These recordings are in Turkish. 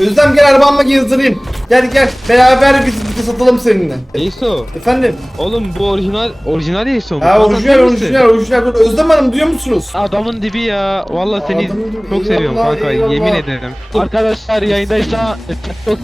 Özlem gel arabamla gezdireyim. Gel gel beraber biz bir satalım seninle. Eiso. Efendim? Oğlum bu orijinal orijinal Eiso mu? Ha Adam orijinal değil misin? orijinal orijinal. Dur, Özlem Hanım duyuyor musunuz? Adamın dibi ya. Vallahi seni Adamın dibi. çok seviyorum Eyvallah, kanka. eyvallah. Yemin ederim. Arkadaşlar yayındaysa TikTok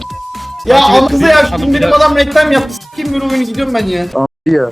Ya Takip ama kıza ya şimdi benim adam reklam yaptı. Kim böyle oyunu gidiyorum ben ya. Ya.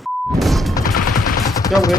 Gel buraya.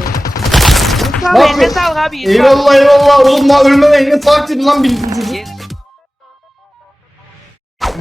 Sağ ol, eline sağlık abi. Eyvallah eyvallah oğlum lan ölmeden eline sağlık dedi lan bir çocuk.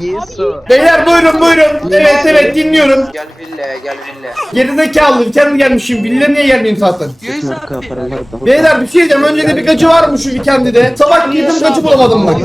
Yeso. Beyler buyurun buyurun. Evet evet dinliyorum. Gel villaya gel villaya. Gerizekalı kendi gelmişim. Villa niye gelmeyeyim zaten? Beyler bir şey diyeceğim. Önce de bir gacı var mı şu weekend'de? Sabah girdim gacı bulamadım bak.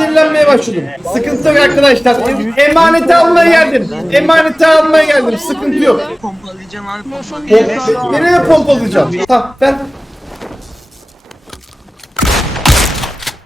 Dinlenmeye başladım. Sıkıntı yok arkadaşlar. Emaneti almaya geldim. Emaneti almaya geldim. Sıkıntı yok. Pompalayacaksın abi pompalayacaksın. Pomp Nereye pompalayacağım? Tamam ver.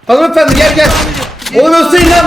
Hanımefendi gel gel. Oğlum Hüseyin lan.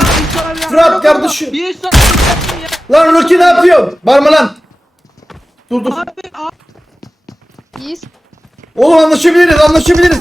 Fırat kardeşim. Bir saniye ya. Lan Rocky ne yapıyorsun? Bağırma lan. Dur dur. Abi abi. İyiyiz. Oğlum anlaşabiliriz anlaşabiliriz.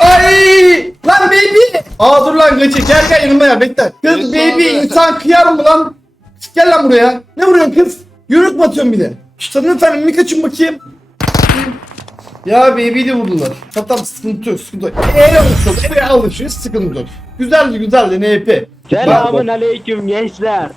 Ay! Lan baby! Aa dur lan Gıcı gel gel yanıma ya bekle. Kız baby insan kıyar mı lan? Gel lan buraya. Ne vuruyorsun kız? Yürük mü atıyorsun bir de? İşte lütfen bir kaçın bakayım. Ya baby de vurdular. Tamam sıkıntı yok sıkıntı yok. Eee alışıyoruz. Eee alışıyoruz sıkıntı yok. Güzeldi güzeldi NP. Selamun aleyküm gençler.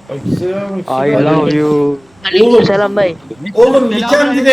I love you. Oğlum, Selam bey. oğlum Vikendi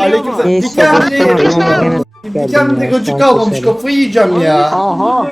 Aleykümselam. Vikendi Vikendi gıcık kalmamış kafayı yiyeceğim ya. Aha.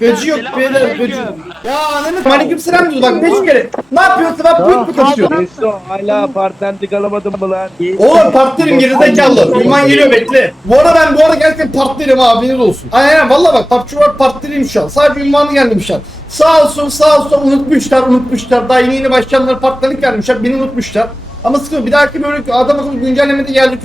Gıcı yok beyler gıcı. Ya ananı aleykümselam diyor bak 5 kere. Ne yapıyorsun bak büyük mü kaçıyor? Yeso hala partnerlik alamadım mı lan? Oğlum partnerim gerizekalı. İman geliyor bekle. Bu arada ben bu arada gerçekten partnerim haberiniz olsun. Aynen valla bak PUBG World partneriyim şu an. Sadece ünvanı geldim şu an. Sağ olsun sağ olsun unutmuşlar unutmuşlar. Daha yeni yeni başlayanlar partnerlik vermişler. Beni unutmuşlar. Ama sıkıntı bir dahaki böyle adam akıllı güncellemede geldik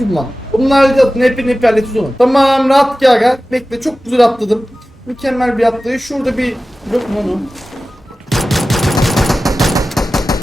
ünvan. Bunlar halledeceğiz. Nepi nepi halledeceğiz onu. Tamam rahat ki aga. Bekle çok güzel atladım. Mükemmel bir atlayış. Şurada bir yok mu onu?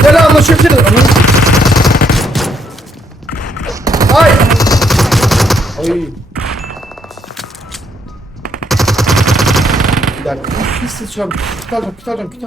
Gel anlaşabiliriz. Ay. Ay. Bir dakika. Pis sıçram. Kit alacağım, kit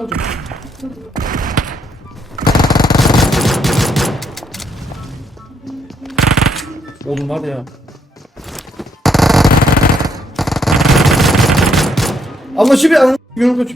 Oğlum var ya. Anlaşı bir kaç. Yunus.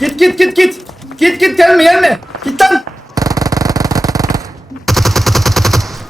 Git git git git. Git git gelme gelme. Git lan.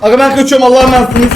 Aga ben kaçıyorum Allah'a emanetsiniz.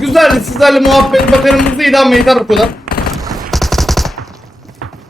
Güzeldi sizlerle muhabbet bakanımızı idam yeter bu kadar.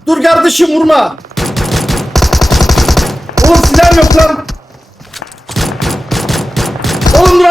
Dur kardeşim vurma. Oğlum silah yok lan.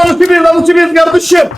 Oğlum dur anlatabiliriz anlatabiliriz kardeşim.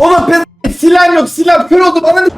Oğlum pez silah yok silah kör oldum ananı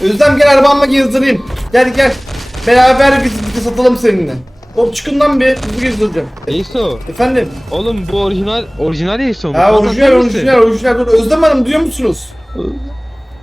Özlem gel arabamla gezdireyim. Gel gel. Beraber biz bir satalım seninle. Oğlum çıkın lan bir bizi gezdireceğim. Eiso. Efendim. Oğlum bu orijinal orijinal Eiso mu? Ha orijinal orijinal orijinal. Özlem Hanım duyuyor musunuz?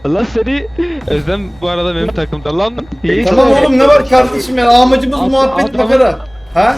Allah seni Özlem bu arada benim takımda lan. Eiso. Tamam oğlum ne var kardeşim ya amacımız muhabbet makara. Ha?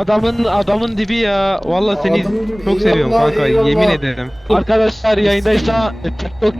Adamın adamın dibi ya. Vallahi seni Adamın dibi. çok seviyorum Eyvallah, kanka. eyvallah. Yemin ederim. Arkadaşlar yayındaysa TikTok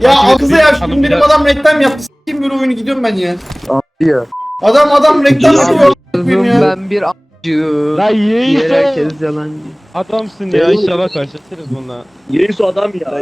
Ya Takip kıza ya şimdi benim adam reklam yaptı. Kim böyle oyunu gidiyorum ben ya. Ya. Adam adam reklam yapıyor. ya. Ben bir a**cı. Lan Diğer herkes yalancı. Adamsın ya inşallah karşılaşırız bununla. Yeso adam ya.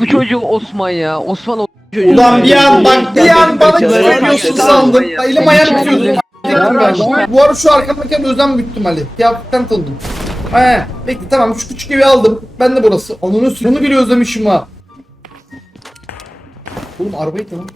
Bu çocuk Osman ya. Osman o çocuğu. Ulan bir an bak bir an bana kaçar- sandım. Elim ayağım tutuyordu. Bu arada şu arkamdaki özlem büyüttüm Ali. Kıyafetten tanıdım. He bekle tamam şu küçük evi aldım. Ben de burası. Onun üstünü bile özlemişim ha. Oğlum arabayı tamam.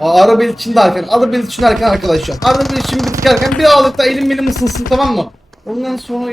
Aa, araba içinde arkan, araba içinde arkan arkadaşlar. Araba için bir tıkarken bir ağırlıkta elim benim ısınsın tamam mı? Ondan sonra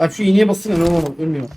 Bak şu iğneye basın olur ölmüyor.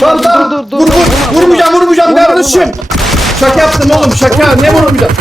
Tamam tamam dur dur vur, vur, vurmayacağım vurmayacağım kardeşim. Şaka yaptım oğlum şaka ne vurmayacağım.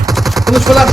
Konuşma lan.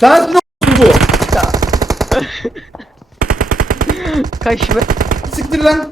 Sen ne bu? kaç be. Siktir lan.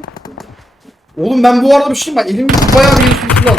Oğlum ben bu arada bir şey bak elim bayağı bir yüzsüz lan.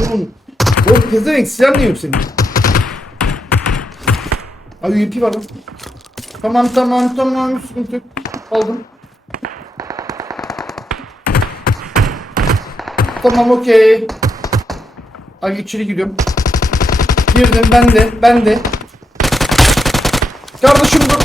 Oğlum. Oğlum pezevenk silah niye yok senin? Ay UMP var lan. Tamam tamam tamam sıkıntı yok. Aldım. Tamam okey. Ay içeri gidiyorum. Girdim ben de ben de. Kardeşim dur.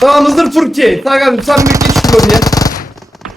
Tamam hazır Furki. Kardeşim sen bir geç kilo diye.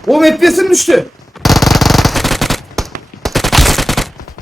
Oğlum FPS'im düştü.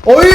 Oy!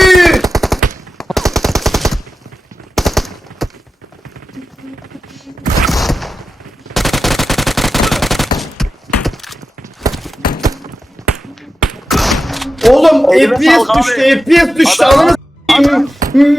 Oğlum FPS düştü, FPS düştü. Ananı s**eyim.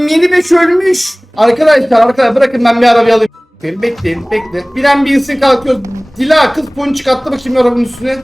Mini 5 ölmüş. Arkadaşlar arkadaşlar bırakın ben bir arabayı alayım. Bekleyin, bekleyin, bekle. Bilen bir insin kalkıyor. Dila kız ponçik attı bakayım arabanın üstüne.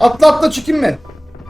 Atla atla çekinme.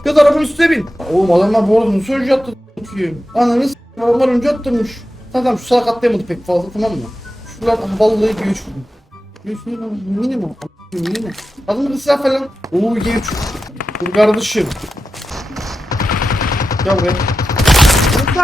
Kız arabanın üstüne bin. Oğlum adamlar bu arada nasıl önce attı bakayım. Ananı s**eyim adamlar önce attırmış. Tamam şu salak atlayamadı pek fazla tamam mı? Şuralar ah, vallahi göğüç vurdum. Göğüç ne lan? Mini mi? Mini ne? Adamın silah falan. Oo göğüç. Dur kardeşim. Gel buraya.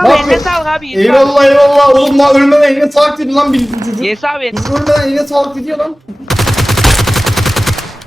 Abi yapıyorsun? eline sağlık abi. Yusuf abi. Eyvallah eyvallah. Oğlum lan ölmeden eline sağlık dedi lan bir çocuk. Yes abi. Ölmeden eline sağlık dedi lan.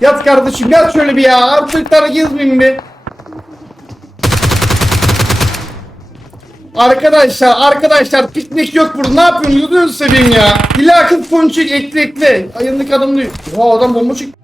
Yat kardeşim yat şöyle bir ya. Artıklara gezmeyin bir. Arkadaşlar arkadaşlar piknik yok burada ne yapıyorsunuz gözünü seveyim ya. İlla kız ponçik ekle ekle. Ayınlık adam diyor. Oha adam bomba çık.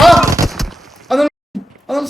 Ah! Anam. Anam.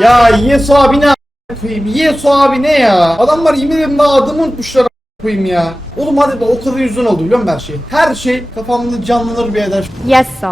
Ya Yesu abi ne koyayım? Yesu abi ne ya? Adamlar yemin ederim daha adımı unutmuşlar koyayım ya. Oğlum hadi be o kadar yüzden oldu biliyor musun her şey? Her şey kafamda canlanır bir eder. Yes sir.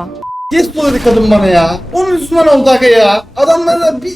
Yes dedi kadın bana ya. Onun yüzünden oldu aga ya. Adamlar da bir,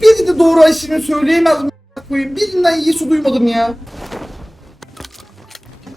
biri de doğru ismini söyleyemez mi koyayım? Birinden Yesu duymadım ya.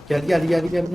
Gel gel gel gel. gel.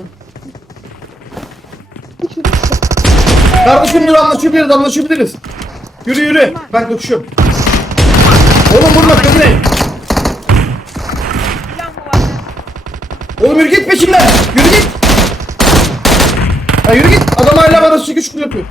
Kardeşim dur anlaşabiliriz anlaşabiliriz. Yürü yürü. Ben koşuyorum. Oğlum vurma kızı? Oğlum yürü git peşimden. Yürü git. Ya yürü git. Adam hala bana şıkı şıkı yapıyor.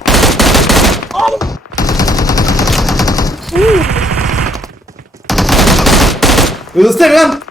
Hızlı lan.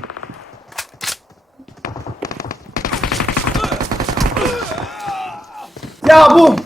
Ya bu.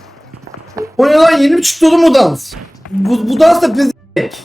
O ne lan yeni mi çıktı oğlum o dans? Bu, bu dans da biz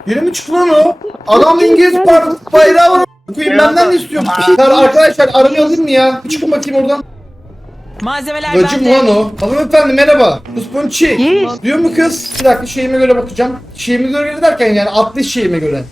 Yeni mi çıktı lan o? Adam İngiliz par bayrağı var. Koyayım benden ne istiyor? Kar arkadaşlar aramayı alayım mı ya? Bir çıkın bakayım oradan. Malzemeler Gacım bende. lan o. Hanımefendi merhaba. Kız ponçi. Diyor mu kız? Bir dakika şeyime göre bakacağım. Şeyime göre derken yani atlı şeyime göre.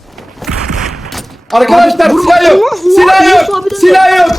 Arkadaşlar silah yok. Silah yok. Silah yok.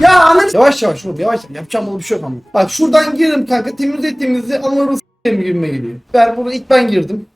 Ya anam. Yavaş yavaş vur yavaş. Yapacağım bunu bir şey yok ama. Bak şuradan girdim kanka temizle temizle ama s**erim gibime geliyor. Ben burada ilk ben girdim.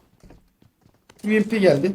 UMP geldi.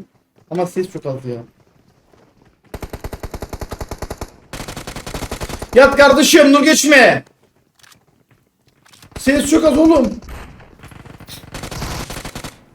Ama ses çok az ya. Yat kardeşim dur geçme. Ses çok az oğlum.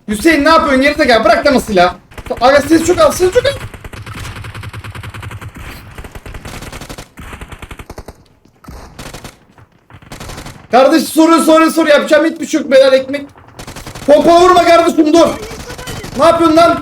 Hüseyin ne yapıyorsun? Geride gel. Bırak lan o silahı. Aga ses çok az. Ses çok az. Kardeş soru soru soru yapacağım hiçbir şey yok bedel ekmek. Pompa vurma kardeşim dur. Ne yapıyorsun lan?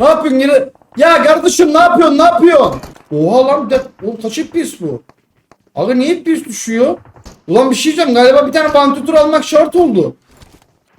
Ne yapıyorsun yine? Ya kardeşim ne yapıyorsun ne yapıyorsun? Oha lan dakika. Oğlum kaç FPS bu? Abi niye FPS düşüyor? Ulan bir şey diyeceğim galiba bir tane vantilatör almak şart oldu.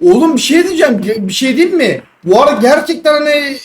Oğlum bir şey diyeceğim bir şey diyeyim mi? Bu arada gerçekten hani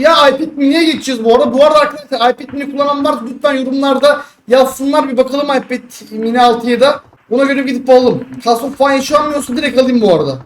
ya iPad mini'ye geçeceğiz bu arada. Bu arada arkadaşlar iPad mini kullanan varsa lütfen yorumlarda yazsınlar bir bakalım iPad mini 6'ya da. Ona göre gidip alalım. Kasım falan yaşanmıyorsa direkt alayım bu arada.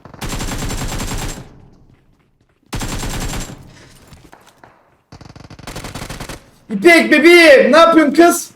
İpek bebeğim ne yapıyorsun kız?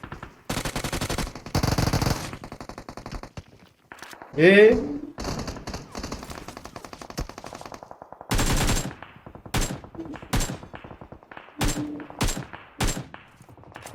Ee?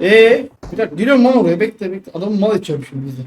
Ee? Bir dakika geliyorum lan oraya bekle bekle. Adamı mal edeceğim şimdi bize.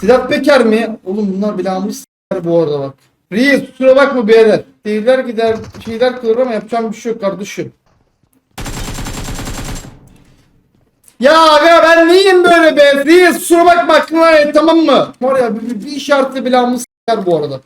Sedat Peker mi? Oğlum bunlar bile almış bu arada bak. Reis kusura bakma beyler. Değiller gider şeyler kılır ama yapacağım bir şey yok kardeşim. Ya aga ben neyim böyle be? Reis kusura bakma aklına et tamam mı? Var ya bir, bir işaretle bile almış bu arada.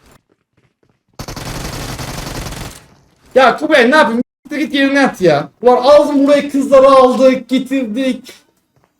Ya Kubey ne yapayım? Git git yerine at ya. Var ağzım buraya kızları aldık, getirdik.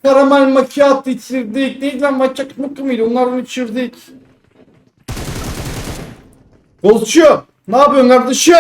Karamel macchiato içirdik. Neydi lan macchiato mutlu muydu? Onlardan içirdik. Bozçu. Ne yapıyorsun kardeşim?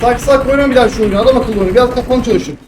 Sak sak oynayın bir daha şu oyunu. Adam akıllı oyunu. Biraz kafanı çalışın.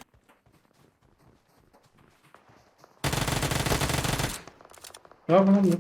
Ne yapıyorsun lan?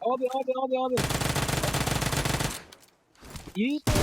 Abi abi abi abi. Yiğit.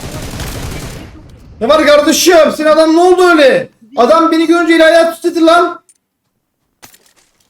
Ne var kardeşim? Senin adam ne oldu öyle? Adam beni görünce ayağı tutuyor lan.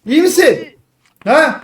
İyi misin? Ha?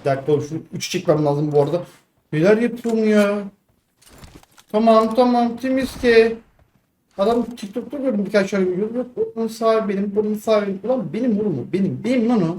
Bir dakika oğlum, şu üç çekmem lazım bu arada. Neler yapıyorum ya? Tamam tamam temiz ki. Adam TikTok'ta gördüm birkaç şöyle video. Yok bunun sahibi benim, bunun sahibi benim. Ulan benim oğlum o, benim, benim lan o.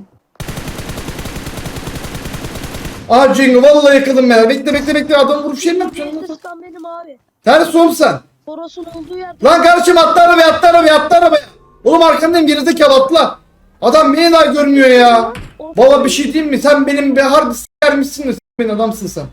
Aa Cengo vallahi yakaladım ben. Bekle bekle bekle adam vurup şey mi lan? Kıskan benim abi. Nerede oğlum sen? Toros'un olduğu yerde. Lan kardeşim atla arabaya atla arabaya atla arabaya. Oğlum arkandayım gerizekalı atla. Adam beni daha görmüyor ya. Valla bir şey diyeyim mi? Sen benim bir harbi s**er misin mi? S- Benim adamsın sen.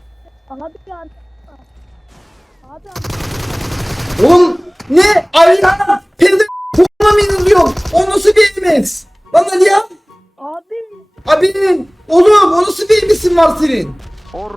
Abi yani. Abi Oğlum ne? Alihan! Kendi kumuna mı yazıyor? O nasıl bir elimiz? Lan Alihan! abi. Abinin! Oğlum o nasıl bir elbisin var senin? Or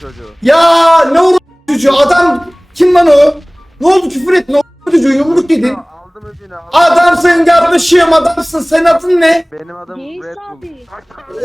çocuğu. Ya ne olur çocuğu adam kim lan o? Ne oldu küfür et ne oldu çocuğu yumruk yedin. Aldım öcünü aldım. Adamsın kardeşim adamsın senin adın ne? Benim adım Yeis Red Bull. abi.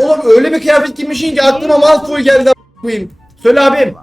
Oğlum öyle bir kıyafet giymişsin ki aklıma Malfoy geldi a- koyayım. Söyle abim.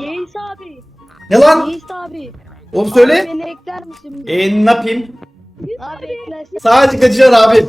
Yeis abi. Ne lan? Yeis abi. Oğlum Abi söyle. Beni ekler misin? Eee ne yapayım? Abi eklersin. Sadece kaçıyor abi.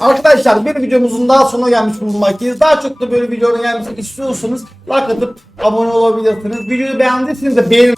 Arkadaşlar bir videomuzun daha sonuna gelmiş bulunmaktayız. Daha çok da böyle videoların gelmesini istiyorsanız like atıp abone olabilirsiniz. Videoyu beğendiyseniz de beğenin.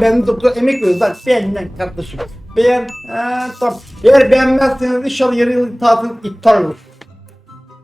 Beğendiniz o kadar emek veriyoruz. Lan beğenin lan kardeşim. Beğen. Ee, tamam. Eğer beğenmezseniz inşallah yarı yıl tatil iptal olur.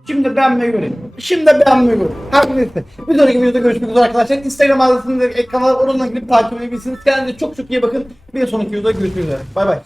Şimdi beğenmeyi göreyim. Şimdi beğenmeyi göreyim. Her neyse. Bir sonraki videoda görüşmek üzere arkadaşlar. Instagram adresinde ekrana oradan gidip takip edebilirsiniz. Kendinize çok çok iyi bakın. Bir sonraki videoda görüşmek üzere. Bay bay.